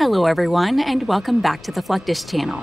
Hello, everyone, and welcome back to the Fluctus channel.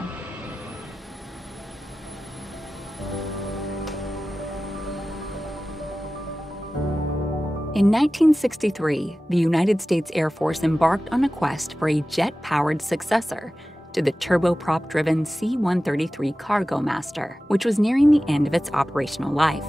In 1963, the United States Air Force embarked on a quest for a jet powered successor to the turboprop driven C 133 Cargo Master, which was nearing the end of its operational life.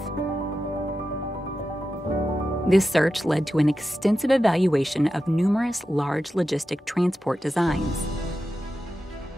This search led to an extensive evaluation of numerous large logistic transport designs.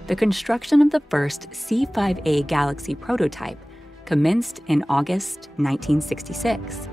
The construction of the first C 5A Galaxy prototype commenced in August 1966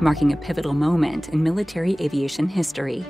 marking a pivotal moment in military aviation history.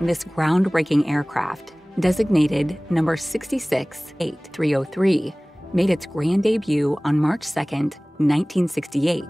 This groundbreaking aircraft, designated number 668-303, made its grand debut on March 2, 1968.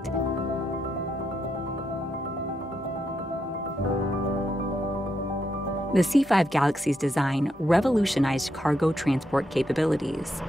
The C-5 Galaxy's design revolutionized cargo transport capabilities.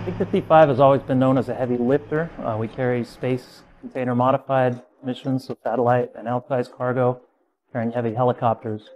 I think the C-5 has always been known as a heavy lifter. Uh, we carry space container modified missions, so satellite and outsized cargo, carrying heavy helicopters.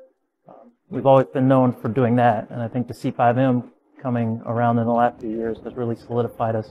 Um, we've always been known for doing that, and I think the C-5M coming around in the last few years has really solidified us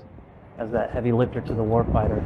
as that heavy lifter to the warfighter.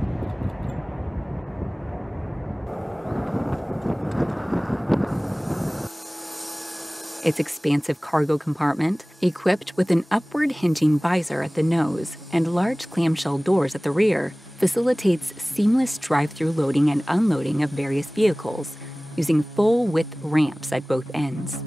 its expansive cargo compartment, equipped with an upward hinging visor at the nose and large clamshell doors at the rear, facilitates seamless drive through loading and unloading of various vehicles using full width ramps at both ends.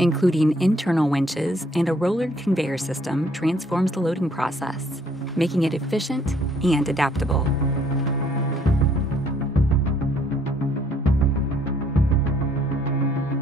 Including internal winches and a roller conveyor system transforms the loading process, making it efficient and adaptable.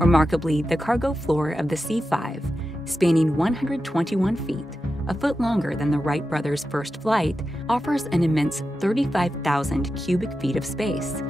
Remarkably, the cargo floor of the C5, spanning 121 feet, a foot longer than the Wright brothers' first flight, offers an immense 35,000 cubic feet of space.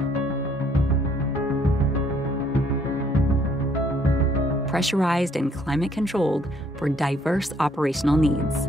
Pressurized and climate controlled for diverse operational needs.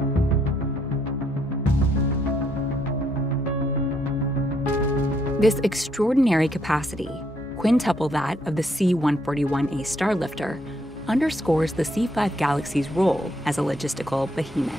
This extraordinary capacity quintuple that of the C-141A Starlifter, underscores the C-5 Galaxy's role as a logistical behemoth.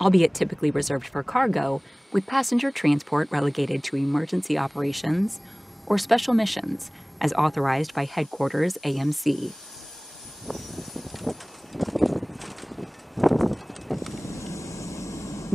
Albeit typically reserved for cargo, with passenger transport relegated to emergency operations or special missions as authorized by Headquarters AMC.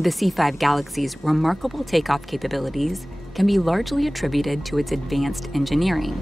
The C5 Galaxy's remarkable takeoff capabilities can be largely attributed to its advanced engineering.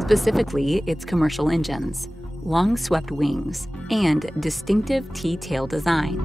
Specifically, its commercial engines, long swept wings, and distinctive T tail design.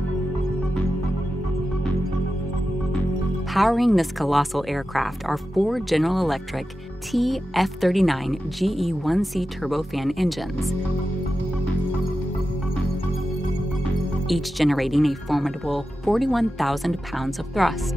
Powering this colossal aircraft are four General Electric TF39 GE1C turbofan engines each generating a formidable 41,000 pounds of thrust.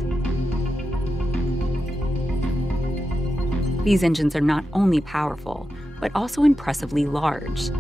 These engines are not only powerful, but also impressively large.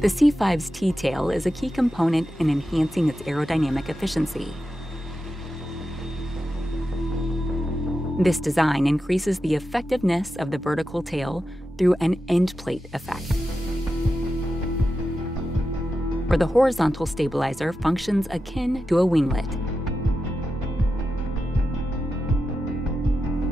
The C5's T-tail is a key component in enhancing its aerodynamic efficiency. This design increases the effectiveness of the vertical tail through an end plate effect. Where the horizontal stabilizer functions akin to a winglet.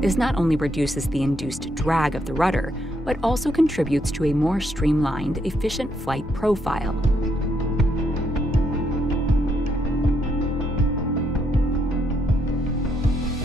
This not only reduces the induced drag of the rudder, but also contributes to a more streamlined, efficient flight profile.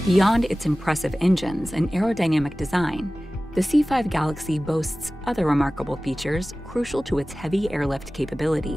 Beyond its impressive engines and aerodynamic design, the C5 Galaxy boasts other remarkable features crucial to its heavy airlift capability.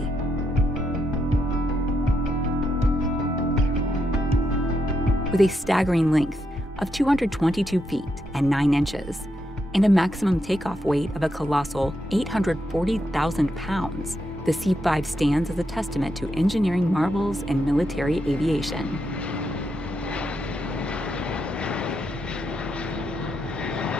With a staggering length of 222 feet and 9 inches, and a maximum takeoff weight of a colossal 840,000 pounds, the C 5 stands as a testament to engineering marvels in military aviation.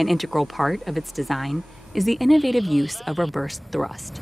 An integral part of its design is the innovative use of reverse thrust.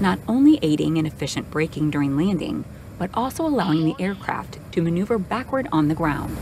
Not only aiding in efficient braking during landing, but also allowing the aircraft to maneuver backward on the ground.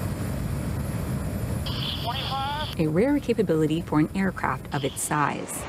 A rare capability for an aircraft of its size.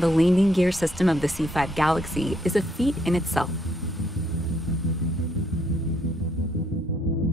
The landing gear system of the C5 Galaxy is a feat in itself.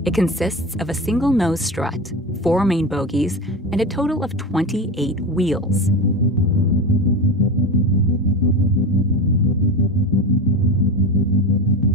It consists of a single nose strut, four main bogies, and a total of 28 wheels.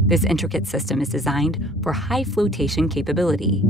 This intricate system is designed for high flotation capability.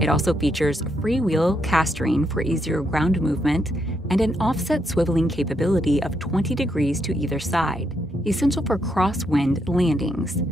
It also features freewheel castering for easier ground movement and an offset swiveling capability of 20 degrees to either side, essential for crosswind landings.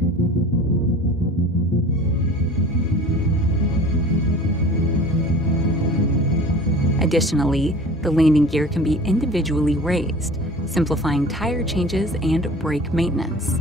Additionally, the landing gear can be individually raised, simplifying tire changes and brake maintenance.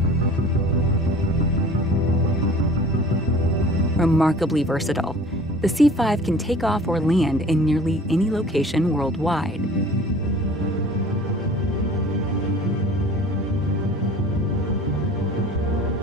Remarkably versatile, the C5 can take off or land in nearly any location worldwide.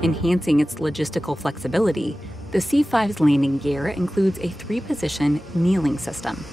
Enhancing its logistical flexibility, the C5's landing gear includes a three position kneeling system.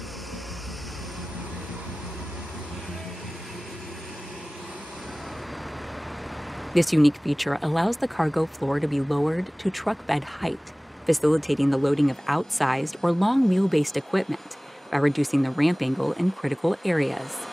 This unique feature allows the cargo floor to be lowered to truck bed height, facilitating the loading of outsized or long wheel-based equipment by reducing the ramp angle in critical areas.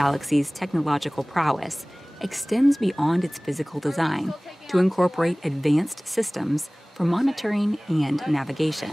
Galaxy's technological prowess extends beyond its physical design to incorporate advanced systems for monitoring and navigation.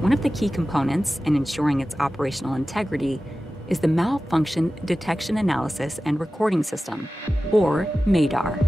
One of the key components in ensuring its operational integrity is the Malfunction Detection Analysis and Recording System, or MADAR.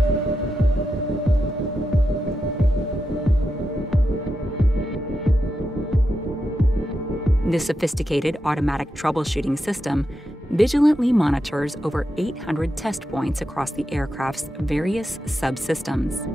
This sophisticated automatic troubleshooting system vigilantly monitors over 800 test points across the aircraft's various subsystems.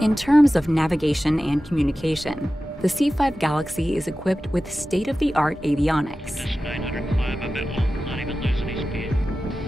In terms of navigation and communication, the C5 Galaxy is equipped with state-of-the-art avionics. Just 900 climb, I'm at all, not even losing any speed.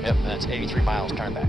Yep, that's 83 miles turn back.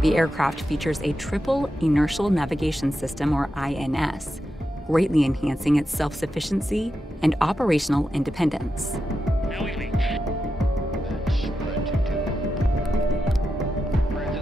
The aircraft features a triple inertial navigation system, or INS, greatly enhancing its self-sufficiency and operational independence. Now we leave. Dispatch, Brad 2-2. Brad,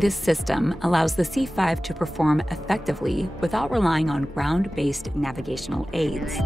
this system allows the C5 to perform effectively without relying on ground-based navigational aids.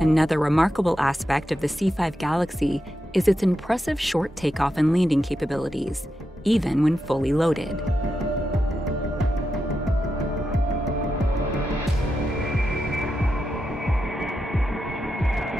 Another remarkable aspect of the C5 Galaxy is its impressive short takeoff and landing capabilities, even when fully loaded.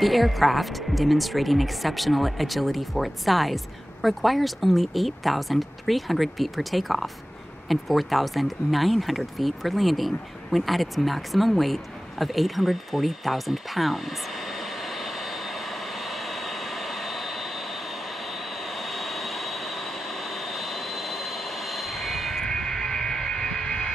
The aircraft, demonstrating exceptional agility for its size, requires only 8,300 feet for takeoff and 4,900 feet for landing when at its maximum weight of 840,000 pounds.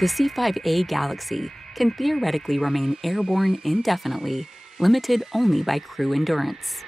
The C5A Galaxy can theoretically remain airborne indefinitely, limited only by crew endurance.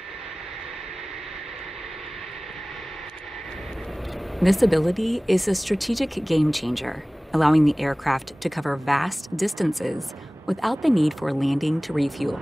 This ability is a strategic game changer, allowing the aircraft to cover vast distances without the need for landing to refuel.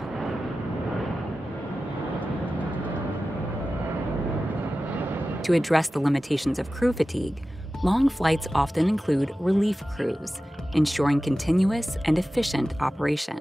To address the limitations of crew fatigue, long flights often include relief crews, ensuring continuous and efficient operation.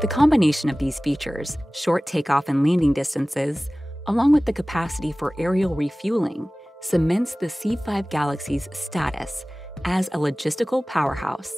The combination of these features, short takeoff and landing distances, along with the capacity for aerial refueling, cements the C5 Galaxy's status as a logistical powerhouse.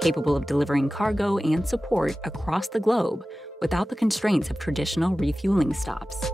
Capable of delivering cargo and support across the globe without the constraints of traditional refueling stops.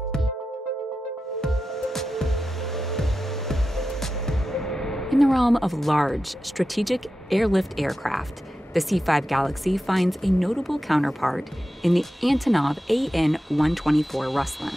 In the realm of large, strategic airlift aircraft, the C5 Galaxy finds a notable counterpart in the Antonov AN 124 Ruslan.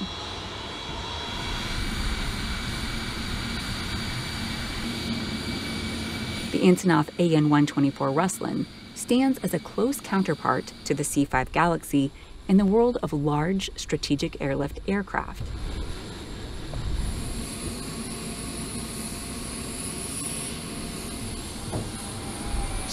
The Antonov AN 124 Ruslan stands as a close counterpart to the C5 Galaxy in the world of large strategic airlift aircraft.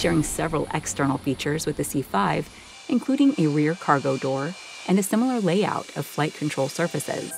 Sharing several external features with the C5, including a rear cargo door and a similar layout of flight control surfaces.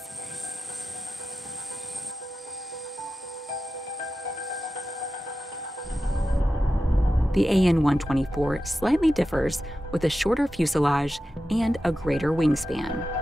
The AN 124 slightly differs with a shorter fuselage and a greater wingspan.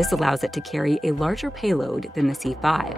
This allows it to carry a larger payload than the C5.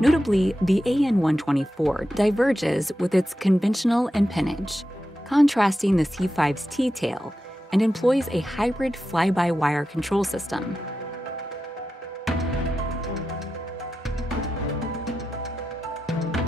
Notably, the AN 124 diverges with its conventional empennage, contrasting the C5's T tail, and employs a hybrid fly by wire control system.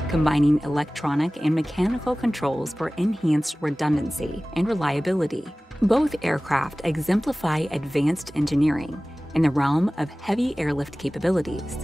Combining electronic and mechanical controls for enhanced redundancy and reliability. Both aircraft exemplify advanced engineering in the realm of heavy airlift capabilities.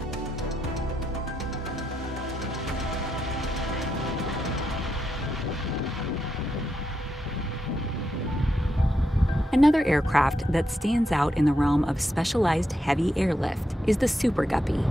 Another aircraft that stands out in the realm of specialized heavy airlift is the Super Guppy.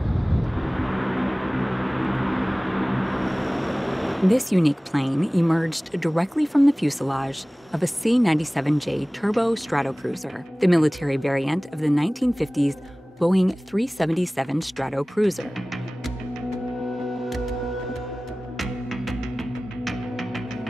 This unique plane emerged directly from the fuselage of a C 97J turbo Stratocruiser, the military variant of the 1950s Boeing 377 Stratocruiser.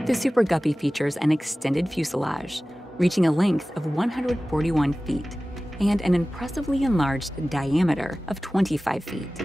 The Super Guppy features an extended fuselage, reaching a length of 141 feet and an impressively enlarged diameter of 25 feet.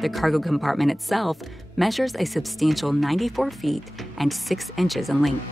The cargo compartment itself measures a substantial 94 feet and 6 inches in length.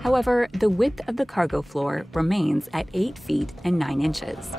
However, the width of the cargo floor remains at 8 feet and 9 inches.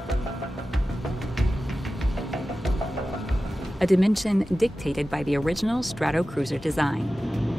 A dimension dictated by the original Stratocruiser design.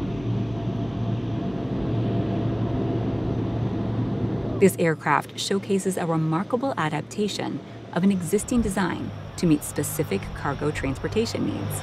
This aircraft showcases a remarkable adaptation of an existing design to meet specific cargo transportation needs.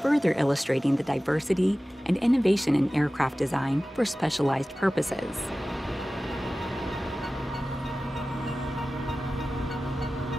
Further illustrating the diversity and innovation in aircraft design for specialized purposes.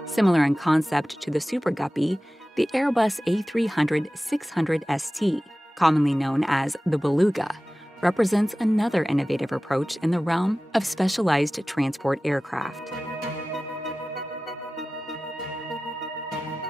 Similar in concept to the Super Guppy, the Airbus A300 600 ST, commonly known as the Beluga, represents another innovative approach in the realm of specialized transport aircraft.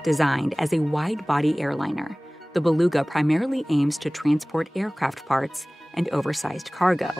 Designed as a wide body airliner, the Beluga primarily aims to transport aircraft parts and oversized cargo.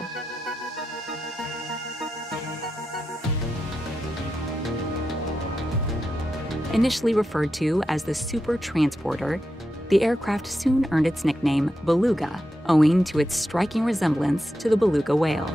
Initially referred to as the Super Transporter, the aircraft soon earned its nickname Beluga, owing to its striking resemblance to the beluga whale.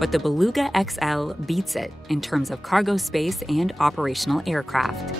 But the Beluga XL beats it in terms of cargo space and operational aircraft.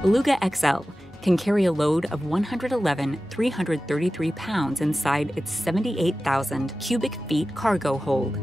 Beluga XL can carry a load of 111,333 pounds inside its 78,000 cubic feet cargo hold.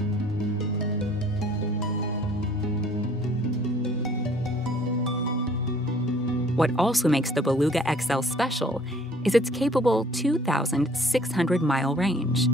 What also makes the Beluga XL special is its capable 2,600 mile range.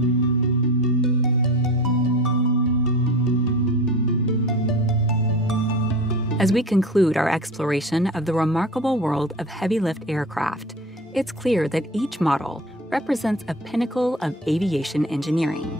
As we conclude our exploration of the remarkable world of heavy lift aircraft, it's clear that each model represents a pinnacle of aviation engineering.